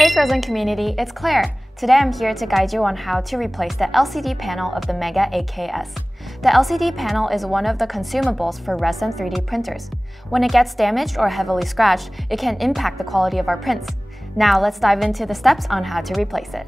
Hey Phrozen community, it's Claire. Today I'm here to guide you on how to replace the LCD panel of the Mega 8K S. The LCD panel is one of the consumables for resin 3D printers. When it gets damaged or heavily scratched, it can impact the quality of our prints. Now let's dive into the steps on how to replace it.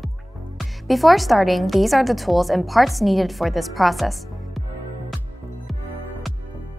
Before starting, these are the tools and parts needed for this process.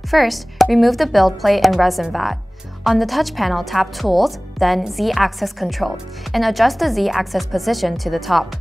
First, remove the build plate and resin vat. On the touch panel, tap Tools, then Z-axis Control, and adjust the Z-axis position to the top.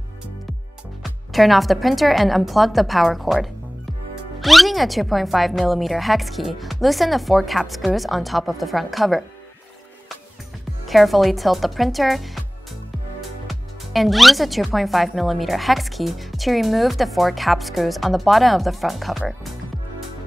Turn off the printer and unplug the power cord. Using a 2.5mm hex key, loosen the four cap screws on top of the front cover. Carefully tilt the printer and use a 2.5mm hex key to remove the four cap screws on the bottom of the front cover.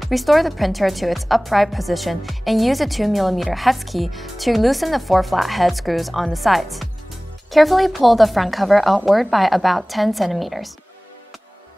Restore the printer to its upright position and use a 2mm hex key to loosen the four flat head screws on the sides. Carefully pull the front cover outward by about 10 centimeters.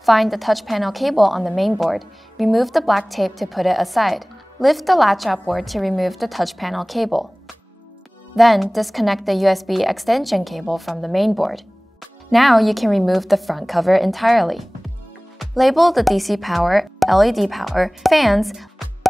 Find the touch panel cable on the main board. Remove the black tape to put it aside. Lift the latch upward to remove the touch panel cable. Then, disconnect the USB extension cable from the main board. Now you can remove the front cover entirely. Label the DC power, LED power, fans,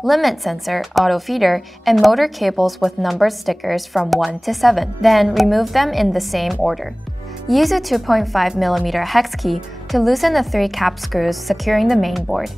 limit sensor, auto feeder, and motor cables with numbered stickers from 1 to 7. Then remove them in the same order. Use a 2.5mm hex key to loosen the three cap screws securing the main board.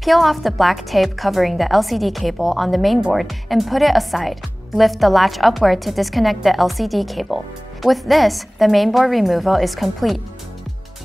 Peel off the black tape covering the LCD cable on the main board and put it aside. Lift the latch upward to disconnect the LCD cable. With this, the mainboard removal is complete.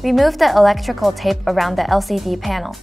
Remove the electrical tape around the LCD panel.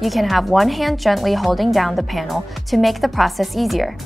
You can have one hand gently holding down the panel to make the process easier.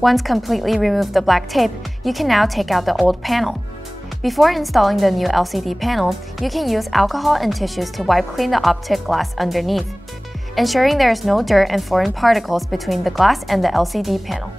Once completely removed the black tape, you can now take out the old panel. Before installing the new LCD panel, you can use alcohol and tissues to wipe clean the optic glass underneath, ensuring there is no dirt and foreign particles between the glass and the LCD panel.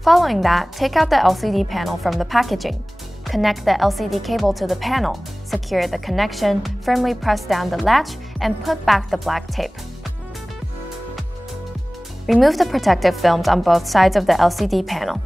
Following that, take out the LCD panel from the packaging. Connect the LCD cable to the panel, secure the connection, firmly press down the latch, and put back the black tape. Remove the protective films on both sides of the LCD panel.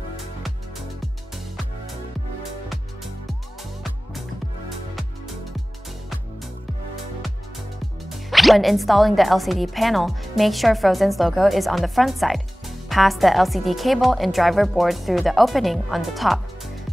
When installing the LCD panel, make sure Phrozen's logo is on the front side. Pass the LCD cable and driver board through the opening on the top.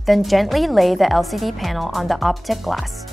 Then gently lay the LCD panel on the optic glass.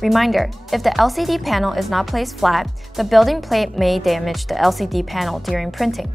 Reminder, if the LCD panel is not placed flat, the building plate may damage the LCD panel during printing.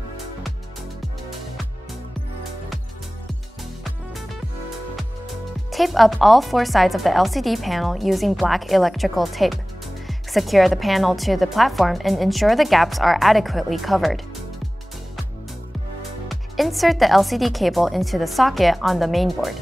Tape up all four sides of the LCD panel using black electrical tape. Secure the panel to the platform and ensure the gaps are adequately covered. Insert the LCD cable into the socket on the mainboard.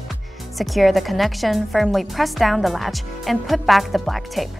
Secure the connection, firmly press down the latch, and put back the black tape.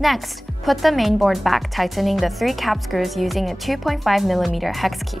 Next, put the mainboard back tightening the three cap screws using a 2.5mm hex key.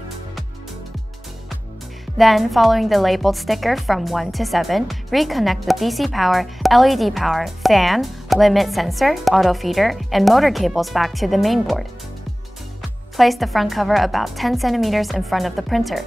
Then, following the labeled sticker from 1 to 7, reconnect the DC power, LED power, fan, limit sensor, auto feeder, and motor cables back to the main board. Place the front cover about 10 centimeters in front of the printer.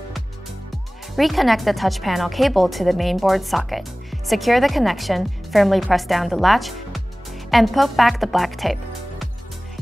Reconnect the touch panel cable to the main board socket. Secure the connection, firmly press down the latch, and poke back the black tape.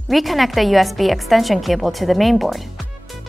Reconnect the USB extension cable to the main board.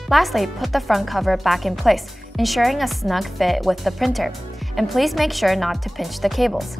Lastly, put the front cover back in place, ensuring a snug fit with the printer, and please make sure not to pinch the cables.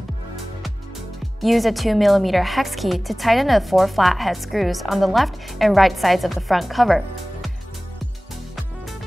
Use a 2mm hex key to tighten the four flathead screws on the left and right sides of the front cover.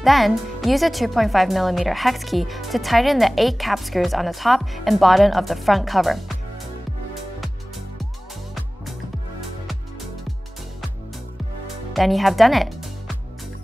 Then, use a 2.5mm hex key to tighten the 8 cap screws on the top and bottom of the front cover. Then you have done it!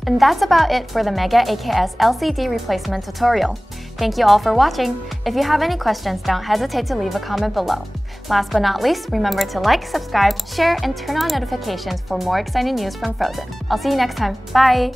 And that's about it for the Mega 8K S LCD replacement tutorial. Thank you all for watching. If you have any questions, don't hesitate to leave a comment below. Last but not least, remember to like, subscribe, share, and turn on notifications for more exciting news from Phrozen. I'll see you next time. Bye!